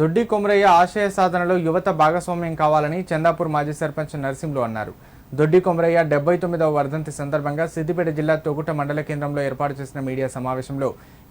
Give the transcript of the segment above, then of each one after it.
దొడ్డి కొమరయ్య ఆశయ సాధనలో యువత భాగస్వామ్యం కావాలని చందాపూర్ మాజీ సర్పంచ్ నరసింహులు అన్నారు. దొడ్డి కొమరయ్య డెబ్బై తొమ్మిదవ వర్ధంతి సందర్భంగా సిద్దిపేట జిల్లా తొగుట మండల కేంద్రంలో ఏర్పాటు చేసిన మీడియా సమావేశంలో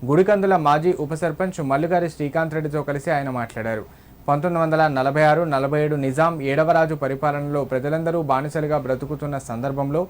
గుడికందుల మాజీ ఉప సర్పంచ్ మల్లుగారి శ్రీకాంత్ రెడ్డితో కలిసి ఆయన మాట్లాడారు. పంతొమ్మిది వందల నలభై ఆరు నలభై ఏడు నిజాం ఏడవరాజు పరిపాలనలో ప్రజలందరూ బానిసలుగా బ్రతుకుతున్న సందర్భంలో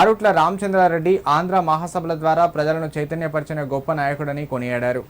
ఆరుట్ల రామచంద్రారెడ్డి ఆంధ్ర మహాసభల ద్వారా ప్రజలను చైతన్యపరిచిన గొప్ప నాయకుడని కొనియాడారు.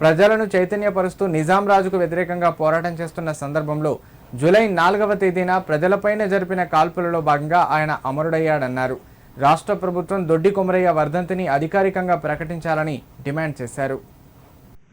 ప్రజలను చైతన్యపరుస్తూ నిజాం రాజుకు వ్యతిరేకంగా పోరాటం చేస్తున్న సందర్భంలో జూలై నాలుగవ తేదీన ప్రజలపైన జరిపిన కాల్పులలో భాగంగా ఆయన అమరుడయ్యాడన్నారు. రాష్ట్ర ప్రభుత్వం దొడ్డి కొమరయ్య వర్ధంతిని అధికారికంగా ప్రకటించాలని డిమాండ్ చేశారు.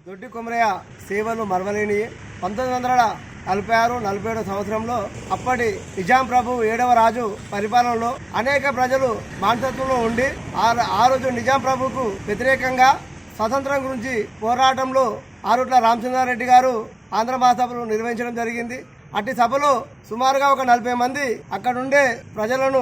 దొడ్డి కొమరయ్య సేవలు మరవలేని పంతొమ్మిది వందల నలభై ఆరు నలభై ఏడు సంవత్సరంలో అప్పటి నిజాం ప్రభు ఏడవ రాజు పరిపాలనలో అనేక ప్రజలు మాంతత్వంలో ఉండి ఆ ఆ రోజు నిజాం ప్రభుకు వ్యతిరేకంగా స్వతంత్రం గురించి పోరాటంలో ఆరుట్ల రామచంద్రారెడ్డి గారు ఆంధ్ర మహాసభలు నిర్వహించడం జరిగింది. అట్టి సభలో సుమారుగా ఒక నలభై మంది అక్కడుండే ప్రజలను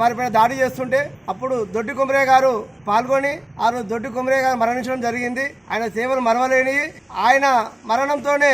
వారిపైన దాడి చేస్తుంటే అప్పుడు దొడ్డి కుమరే గారు పాల్గొని ఆ రోజు దొడ్డి కుమరే గారు మరణించడం జరిగింది. ఆయన సేవలు మరవలేని ఆయన మరణంతోనే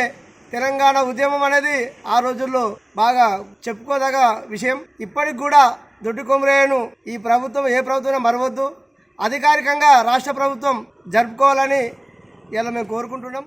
తెలంగాణ ఉద్యమం అనేది ఆ రోజుల్లో బాగా చెప్పుకోదగ విషయం. ఇప్పటికి కూడా దొడ్డి కుమరేయను ఈ ప్రభుత్వం ఏ ప్రభుత్వం మరవద్దు. అధికారికంగా రాష్ట్ర ప్రభుత్వం జరుపుకోవాలని ఇలా మేము కోరుకుంటున్నాం.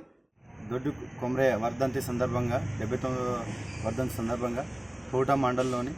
దొడ్డు కొమరయ్య వర్ధంతి సందర్భంగా డెబ్బై తొమ్మిదవ వర్ధంతి సందర్భంగా కోట మండలంలోని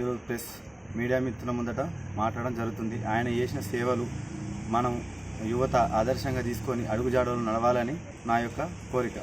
ఈరోజు ప్రెస్ మీడియా మిత్రుల ముందట మాట్లాడడం జరుగుతుంది. ఆయన చేసిన సేవలు మనం యువత ఆదర్శంగా తీసుకొని అడుగుజాడలు నడవాలని నా యొక్క కోరిక.